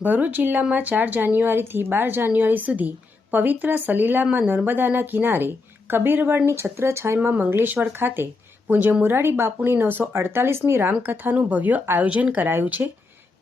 ભરૂચ જિલ્લામાં ચાર જાન્યુઆરીથી બાર જાન્યુઆરી સુધી પવિત્ર સલીલામાં નર્મદાના કિનારે કબીરવડની છત્રછાયામાં મંગલેશ્વર ખાતે પૂજ્ય મુરારી બાપુની નવસો અડતાલીસમી રામકથાનું ભવ્ય આયોજન કરાયું છે.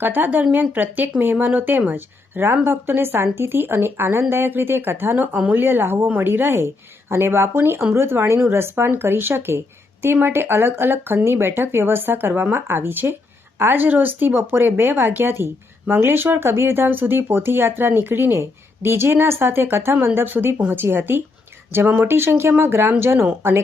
કથા દરમિયાન પ્રત્યેક મહેમાનો તેમજ રામ ભક્તોને શાંતિથી અને આનંદદાયક રીતે કથાનો અમૂલ્ય લાહવો મળી રહે અને બાપુની અમૃતવાણીનું રસપાન કરી શકે તે માટે અલગ અલગ ખંડની બેઠક વ્યવસ્થા કરવામાં આવી છે. આજ રોજથી બપોરે બે વાગ્યાથી મંગલેશ્વર કબીરધામ સુધી પોથીયાત્રા નીકળીને ડીજેના સાથે કથા મંડપ સુધી પહોંચી હતી, જેમાં મોટી સંખ્યામાં ગ્રામજનો અને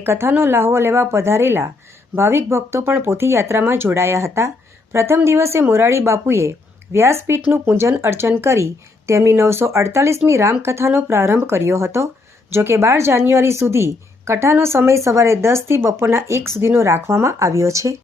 કથાનો લાહવો લેવા પધારેલા ભાવિક ભક્તો પણ પોથીયાત્રામાં જોડાયા હતા. પ્રથમ દિવસે મોરારી બાપુએ વ્યાસપીઠનું પૂજન અર્ચન કરી તેમની નવસો અડતાલીસમી રામકથાનો પ્રારંભ કર્યો હતો, જો કે બાર જાન્યુઆરી સુધી કથાનો સમય સવારે દસથી બપોરના એક સુધીનો રાખવામાં આવ્યો છે.